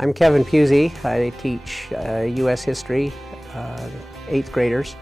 I'm Kevin Puzey. I teach uh, U.S. history, uh, eighth graders,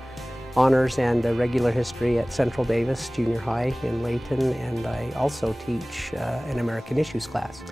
honors and uh, regular history at Central Davis Junior High in Layton, and I also teach uh, an American Issues class.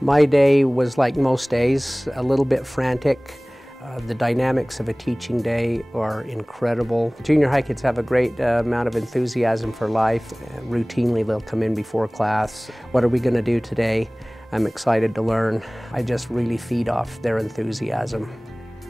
My day was like most days, a little bit frantic. Uh, the dynamics of a teaching day are incredible. Junior high kids have a great uh, amount of enthusiasm for life. routinely they'll come in before class. What are we going to do today? I'm excited to learn. I just really feed off their enthusiasm.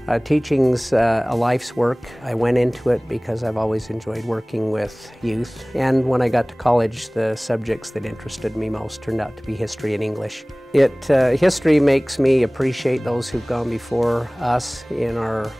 Uh, teaching's uh, a life's work. I went into it because I've always enjoyed working with youth. And when I got to college, the subjects that interested me most turned out to be history and English. It, uh, history makes me appreciate those who've gone before us in our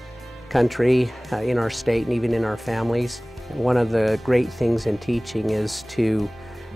country, uh, in our state, and even in our families. One of the great things in teaching is to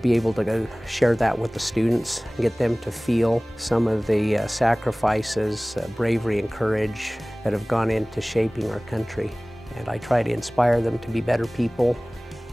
be able to share that with the students, get them to feel some of the uh, sacrifices, uh, bravery and courage that have gone into shaping our country. And I try to inspire them to be better people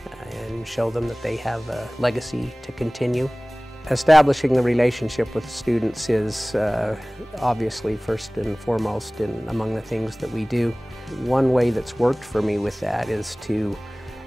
uh, and show them that they have a legacy to continue. Establishing the relationship with students is uh, obviously first and foremost in, among the things that we do. One way that's worked for me with that is to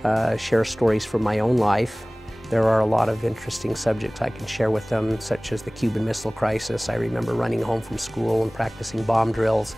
uh, share stories from my own life there are a lot of interesting subjects I can share with them, such as the Cuban Missile Crisis. I remember running home from school and practicing bomb drills.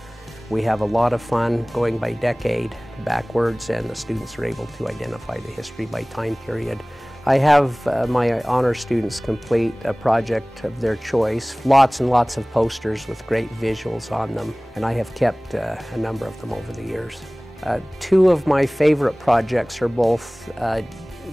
We have a lot of fun going by decade backwards, and the students are able to identify the history by time period. I have uh, my honor students complete a project of their choice, lots and lots of posters with great visuals on them, and I have kept uh, a number of them over the years. Uh, two of my favorite projects are both uh,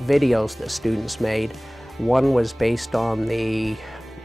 videos that students made. One was based on the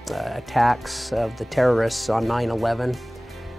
uh, attacks of the terrorists on 9-11.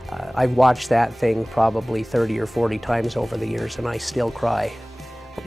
Uh, I've watched that thing probably 30 or 40 times over the years and I still cry.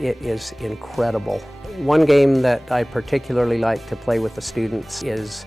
It is incredible. One game that I particularly like to play with the students is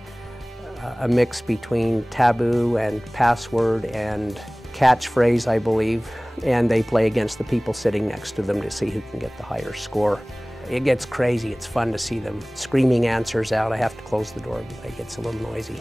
uh, a mix between taboo and password and catchphrase, I believe, and they play against the people sitting next to them to see who can get the higher score. It gets crazy. It's fun to see them screaming answers out. I have to close the door. It gets a little noisy.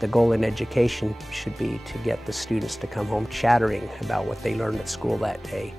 The goal in education should be to get the students to come home chattering about what they learned at school that day.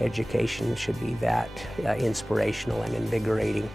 Education should be that uh, inspirational and invigorating.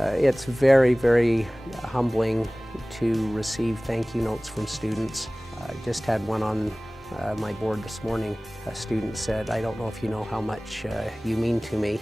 Uh, it's very, very humbling to receive thank you notes from students. I just had one on uh, my board this morning. A student said, I don't know if you know how much uh, you mean to me.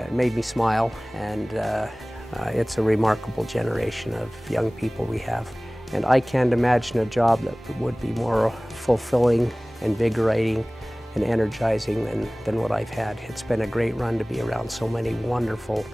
It made me smile and uh, uh, it's a remarkable generation of young people we have. And I can't imagine a job that would be more fulfilling, invigorating, and energizing than, than what I've had. It's been a great run to be around so many wonderful,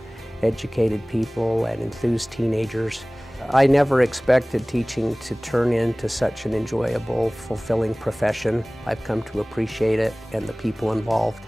educated people and enthused teenagers. I never expected teaching to turn into such an enjoyable, fulfilling profession. I've come to appreciate it and the people involved.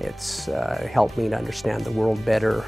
It's uh, helped me to understand the world better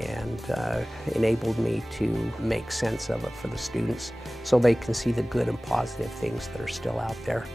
and uh, enabled me to make sense of it for the students so they can see the good and positive things that are still out there.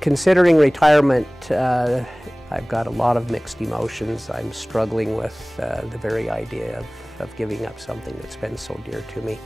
Considering retirement, uh, I've got a lot of mixed emotions. I'm struggling with uh, the very idea of, of giving up something that's been so dear to me.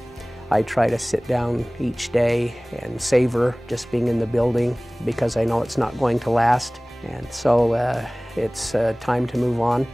I try to sit down each day and savor just being in the building because I know it's not going to last. And so uh, it's uh, time to move on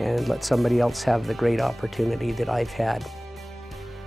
and let somebody else have the great opportunity that I've had.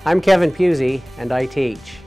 I'm Kevin Puzey and I teach.